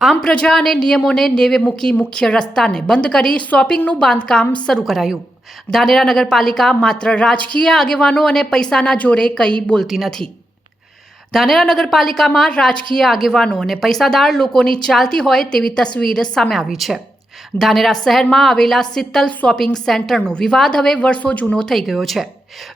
આમ પ્રજા અને નિયમોને નેવે મૂકી મુખ્ય રસ્તાને બંધ કરી શોપિંગનું બાંધકામ શરૂ કરાયું. ધાનેરા નગરપાલિકા માત્ર રાજકીય આગેવાનો અને પૈસાના જોરે કંઈ બોલતી નથી. ધાનેરા નગરપાલિકામાં રાજકીય આગેવાનો અને પૈસાદાર લોકોની ચાલતી હોય તેવી તસવીર સામે આવી છે. ધાનેરા શહેરમાં આવેલા સિત્તલ શોપિંગ સેન્ટરનો વિવાદ હવે વર્ષો જૂનો થઈ ગયો છે.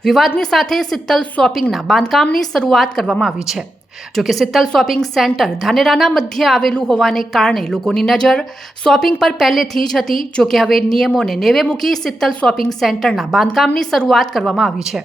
વિવાદની સાથે સિત્તલ શોપિંગના બાંધકામની શરૂઆત કરવામાં આવી છે. જો કે શીતલ શોપિંગ સેન્ટર ધાનેરાના મધ્ય આવેલું હોવાને કારણે લોકોની નજર શોપિંગ પર પહેલેથી જ હતી. જોકે હવે નિયમોને નેવે મૂકી શીતલ શોપિંગ સેન્ટરના બાંધકામની શરૂઆત કરવામાં આવી છે,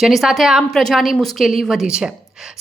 જેની સાથે આમ પ્રજાની મુશ્કેલી વધી છે.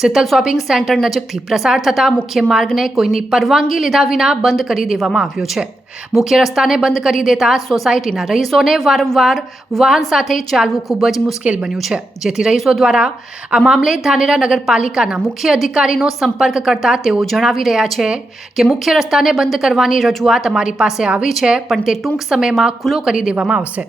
શીતલ શોપિંગ સેન્ટર નજીકથી પ્રસાર થતા મુખ્ય માર્ગને કોઈની પરવાનગી લીધા વિના બંધ કરી દેવામાં આવ્યો છે. મુખ્ય રસ્તાને બંધ કરી દેતા સોસાયટીના રહીશોને વારંવાર વાહન સાથે ચાલવું ખૂબ જ મુશ્કેલ બન્યું છે, જેથી રહીશો દ્વારા આ મામલે ધાનેરા નગરપાલિકાના મુખ્ય અધિકારીનો સંપર્ક કરતા તેઓ જણાવી રહ્યા છે કે મુખ્ય રસ્તાને બંધ કરવાની રજૂઆત અમારી પાસે આવી છે, પણ તે ટૂંક સમયમાં ખુલ્લો કરી દેવામાં આવશે.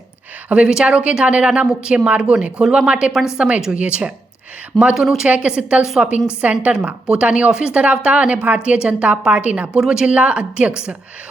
હવે વિચારો કે ધાનેરાના મુખ્ય માર્ગોને ખોલવા માટે પણ સમય જોઈએ છે. મહત્વનું છે કે સિત્તલ શોપિંગ સેન્ટરમાં પોતાની ઓફિસ ધરાવતા અને ભારતીય જનતા પાર્ટીના પૂર્વ જિલ્લા અધ્યક્ષ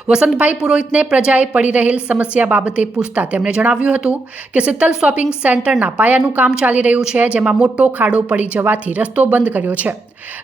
વસંતભાઈ પુરોહિતને પ્રજાએ પડી રહેલ સમસ્યા બાબતે પૂછતા તેમણે જણાવ્યું હતું કે શીતલ શોપિંગ સેન્ટરના પાયાનું કામ ચાલી રહ્યું છે, જેમાં મોટો ખાડો પડી જવાથી રસ્તો બંધ કર્યો છે.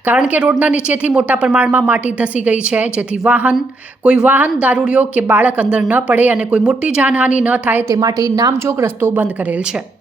કારણ કે રોડના નીચેથી મોટા પ્રમાણમાં માટી ધસી ગઈ છે, જેથી વાહન, કોઈ વાહન, દારૂડિયો કે બાળક અંદર ન પડે અને કોઈ મોટી જાનહાનિ ન થાય તે માટે નામજોગ રસ્તો બંધ કરેલ છે.